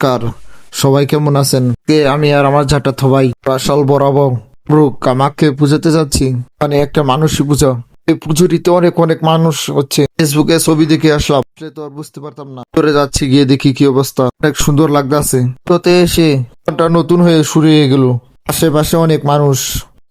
কার সবাই কেমন আছেন? কে, আমি আর আমার ঝাঁটা থবাই। আসল বরাবর। ব্রুক, আমাকে পুজোতে যাচ্ছি মানে একটা মানুষই পুজো এই পুজোটিতে অনেক অনেক মানুষ হচ্ছে। ফেসবুকে ছবি দেখে আসলাম। সে তো আর বুঝতে পারতাম না। করে যাচ্ছি, গিয়ে দেখি কি অবস্থা। অনেক সুন্দর লাগতেছে। তোতে এসে মনটা নতুন হয়ে শুরু হয়ে গেল। আশেপাশে অনেক মানুষ।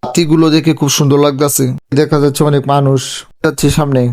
হাতিগুলো দেখে খুব সুন্দর লাগতেছে। দেখা যাচ্ছে অনেক মানুষ। যাচ্ছে সামনে।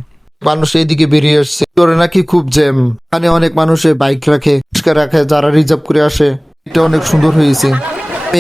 মানুষ এইদিকে বেরিয়ে আসছে। তোরে নাকি খুব জ্যাম। এখানে অনেক মানুষে বাইক রাখে। রিক্সা রাখে, যারা রিজার্ভ করে আসে, এটা অনেক সুন্দর হয়েছে।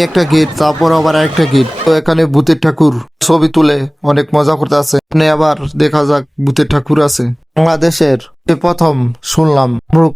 একটা গেট তারপর আবার একটা গেট তো এখানে ভূতের ঠাকুর ছবি তুলে অনেক মজা করতে আছে। আবার দেখা যাক, ভূতের ঠাকুর আছে। বাংলাদেশের প্রথম শুনলাম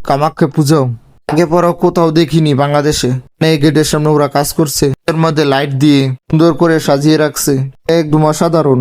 কামাখ্যা পুজো। আগে পরেও কোথাও দেখিনি বাংলাদেশে। এই গেটের সামনে ওরা কাজ করছে। এর মধ্যে লাইট দিয়ে সুন্দর করে সাজিয়ে রাখছে। একদম অসাধারণ।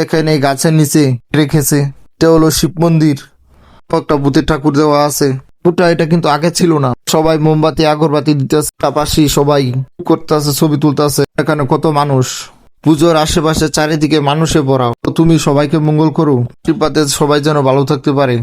এখানে গাছের নিচে রেখেছে। এটা হলো শিব মন্দির। একটা ভূতের ঠাকুর দেওয়া আছে। ওটা এটা কিন্তু আগে ছিল না। সবাই মোমবাতি, আগরবাতি দিতেছে পাশাপাশি সবাই করতেছে, ছবি তুলতেছে। এখানে কত মানুষ। পুজোর আশেপাশে চারিদিকে মানুষে ভরা। তুমি সবাইকে মঙ্গল করো। কৃপাতে সবাই যেন ভালো থাকতে পারে।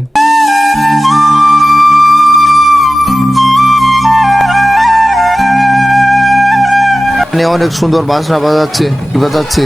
অনেক সুন্দর বাজনা বাজাচ্ছে বাজাচ্ছে।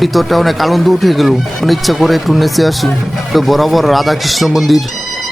ভিতরটা অনেক আনন্দ উঠে গেল। ইচ্ছা করে একটু নেচে আসি। তো বরাবর রাধা কৃষ্ণ মন্দির।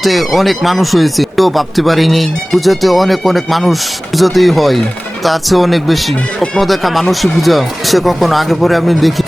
তে অনেক মানুষ হয়েছে। তো ভাবতে পারিনি, পুজোতে অনেক অনেক মানুষ পুজোতেই হয়। তার চেয়ে অনেক বেশি। স্বপ্ন দেখা মানুষই পূজা। সে কখনো আগে পরে আমি দেখি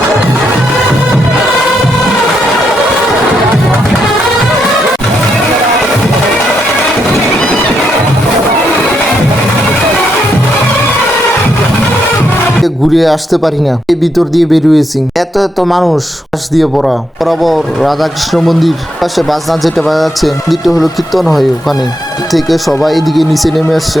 ঘুরে আসতে পারি না। এই ভিতর দিয়ে বেরিয়েছি। এত এত মানুষ পাশ দিয়ে পড়া বরাবর রাধাকৃষ্ণ মন্দির পাশে বাজনা যেটা বাজাচ্ছে দ্বিতীয় হলো কীর্তন হয় ওখানে। থেকে সবাই এদিকে নিচে নেমে আসছে।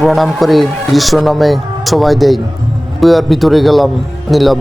প্রণাম করে কৃষ্ণ নামে সবাই দেয়। আর ভিতরে গেলাম, নিলাম।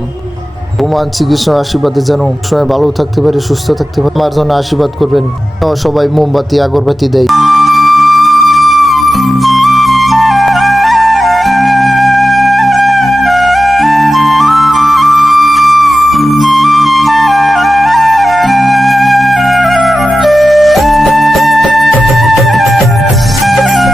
ভগবান শ্রীকৃষ্ণ আশীর্বাদে যেন সময় ভালো থাকতে পারে, সুস্থ থাকতে পারে। আমার জন্য আশীর্বাদ করবেন। সবাই মোমবাতি, আগরবাতি দেয়।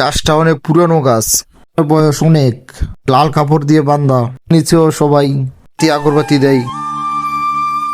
গাছটা অনেক পুরনো গাছ। বয়স অনেক। লাল কাপড় দিয়ে বান্ধা। নিচেও সবাই আগরবাতি দেয়।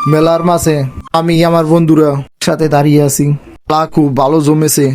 মেলার মাসে আমি আমার বন্ধুরা সাথে দাঁড়িয়ে আছি। লা খুব ভালো জমেছে।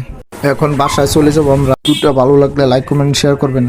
এখন বাসায় চলে যাব আমরা। দুটা ভালো লাগলে লাইক কমেন্ট শেয়ার করবেন।